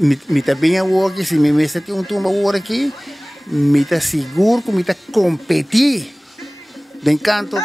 me tá bem aqui, se me tem um tumba agora aqui, me tá seguro que me tá competir de encanto com a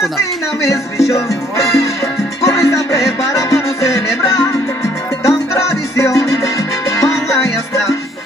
Começa a preparar para celebrar tão tradição,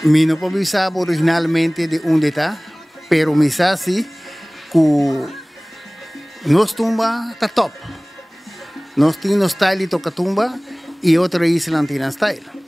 Mi não pode saber originalmente de onde está, pero me sabe que nossa tumba está top. Nós temos style toca tumba e outra isla tem style.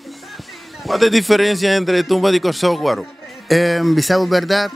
Qual é a diferença entre tumba de Corsó e Guaro? É, sabe a verdade?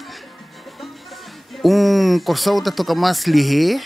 Um Corsó toca mais ligeiro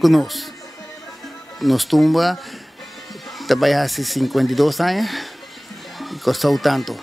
que nós. Nós tumba trabalha há 52 anos e Corsó tanto.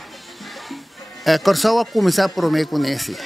É, Corsó começar por me conhecer.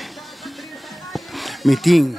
Meeting.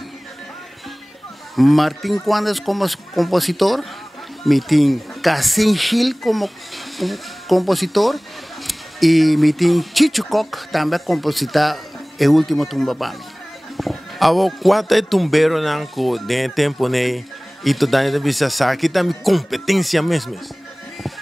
Martin Quandas como compositor, meeting Cassin Gil como compositor e mi tin Chichucoc también composita el último tumba Avo quatro Avo cuatro tumbero nanco de tempo nei, e tu dan de visa saque también competência mesmo.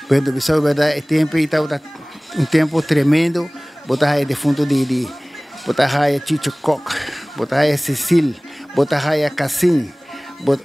Pero de visa verdad? El tiempo y tal um tempo tremendo, botar aí defunto de de botar aí Chichucoc, botar aí Cecil, botas el Casín,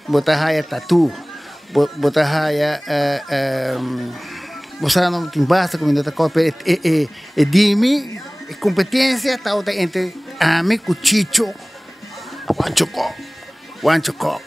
botar aí Tatu, botas el botar não tem basta com ainda copa e e e dimi competência tá outra entre ame com chicho wanchoko wanchoko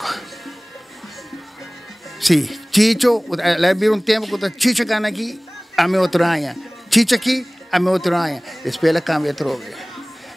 sim chicho lá vir um tempo que chicho gana aqui ame outro anha chicho aqui ame outro anha depois ela cambia trove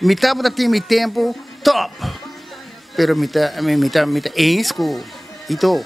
mitad da time tempo top. Pero mitad mitad mitad eins com e todo.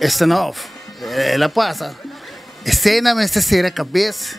Esta não, ela passa. Cena me esta ser a cabeça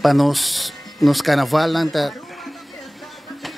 para nós nos carnaval não.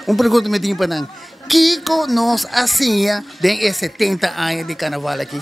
Um pergunta me tinha para não. Kiko nos assim tem 70 anos de carnaval aqui.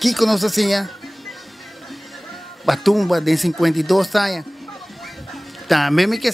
Kiko nos assim Batumba tem 52 anos. Também me quer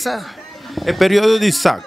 O período de SAC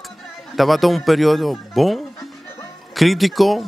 estava um período bom, crítico,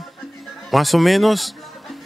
mais ou menos,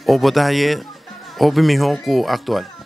ou botar aí ou melhor que o atual?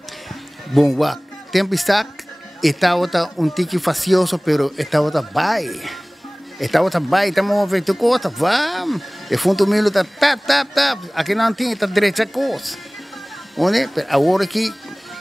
Bom, o tempo está está outra um tique facioso, pero está outra vai. Está outra vai, estamos vendo coisa, vamos. E fundo milho está tap, tap, tap. Aqui não tem, está direita coisa. Onde? Agora aqui,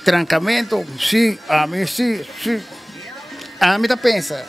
trancamento, sim, a mim sim, sim. A mim tá pensa.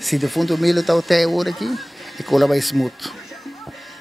Se de fundo milho está até agora aqui, e cola vai smooth.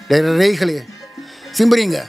Regle, sem brinca.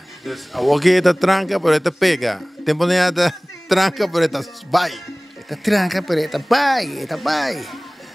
Aqui está tranca, pero esta pega. Tempo nem esta tranca, pero esta vai. Esta tranca, pero esta vai, esta vai.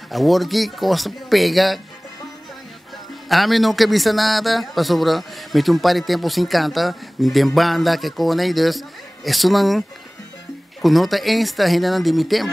Agora aqui costa pega. A mim nunca vista nada, passou por meti um par de tempo sem canta, tem banda que com aí Deus, isso não com nota esta não de a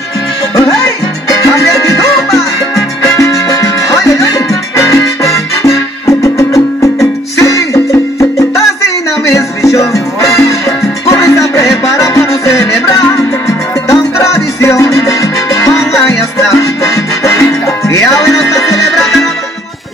olha. tradición. Comienza a preparar para celebrar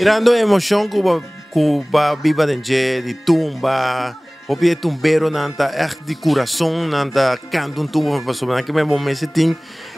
A emoção Cuba, Cuba viva de de tumba. Op je tumbero nanta echt die coração nanta canto um tumba para sobre que me bom me tem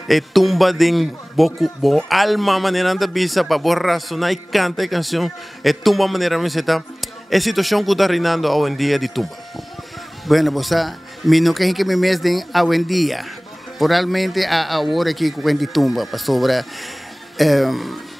e tumba de boku bo alma maneira anta bisa para bo razonar e canta canção e tumba maneira me se tá é situação que está reinando hoje em dia de tumba Bueno, pues a mi no que que me mes den a buen día. Realmente a ahora aqui com a tumba para sobre um,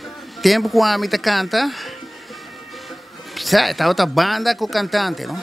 tempo com a mita canta. Sa, tá outra banda com cantante, não?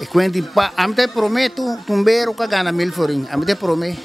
E quando a mita prometo tumbero que gana mil forinhos. A mita prometo.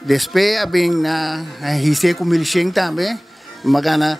Depois a bem na hise com mil cem também. Magana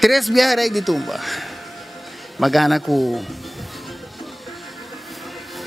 três viagens de tumba. Magana com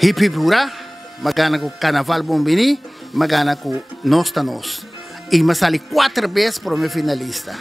hip hip hura, magana com carnaval bombini, magana com nós tá. E me sali quatro vezes para o meu finalista.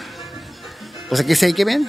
Você que sei que bem?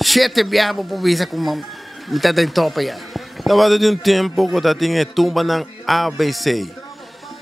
Sete viagens para visa com uma metade em topa já. Estava de um tempo que eu tinha tumba na ABC.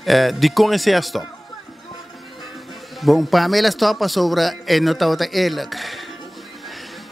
É, de conhecer a stop. Bom, para mim, a stop sobre a nota outra ela.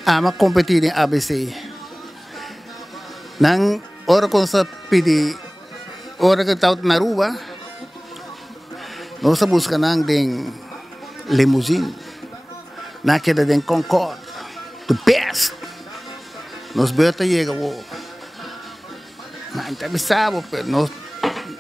Ama competir em ABC. Nang ora kung sa pidi ora ka taot naruba Nós buscando em limousine. Naquela de Concorde. The best. Nós beta chega, o. Mas entrevistava, nós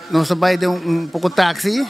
nós vai de um, um pouco táxi,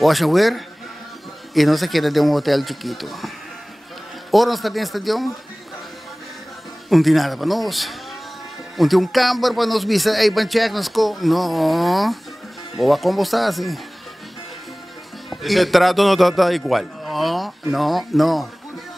Ocean Wear, e nós queda de um hotel chiquito. Ora nós está de um, não tem nada para nós. Não tem um camper para nós visar, aí para check nós com, não, boa como está assim. Esse trato não está igual. No, no, no.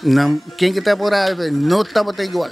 não. Quem que está por aí não está igual.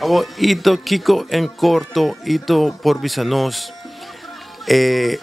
Abo, ito Kiko en corto, ito por visanos, eh,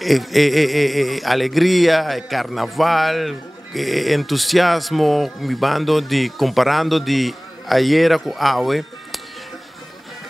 eh, eh, alegría, carnaval, entusiasmo, mi bando de comparando de ayer con hoy.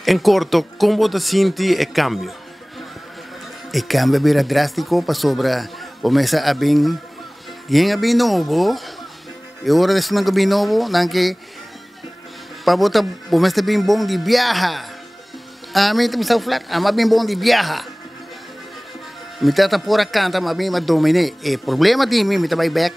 En corto, ¿cómo te sientes el cambio? El cambio era drástico para sobre começar a bem Yang abi novo, eu ora desse nang abi novo, nang que para botar bomesta bem bom de viaja. A mim também está flat, a mas bem bom de viaja. Me trata por a canta, mas bem mas domine. E problema de mim, me tá back,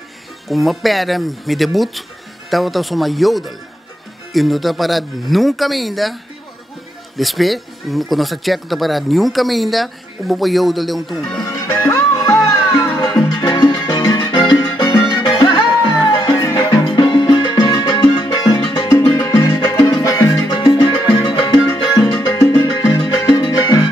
com uma pedra, me debut, tava tava uma yodel. E não tá parado nunca ainda. Depois, quando nós checo tá parado nunca ainda, como o yodel de um tumba.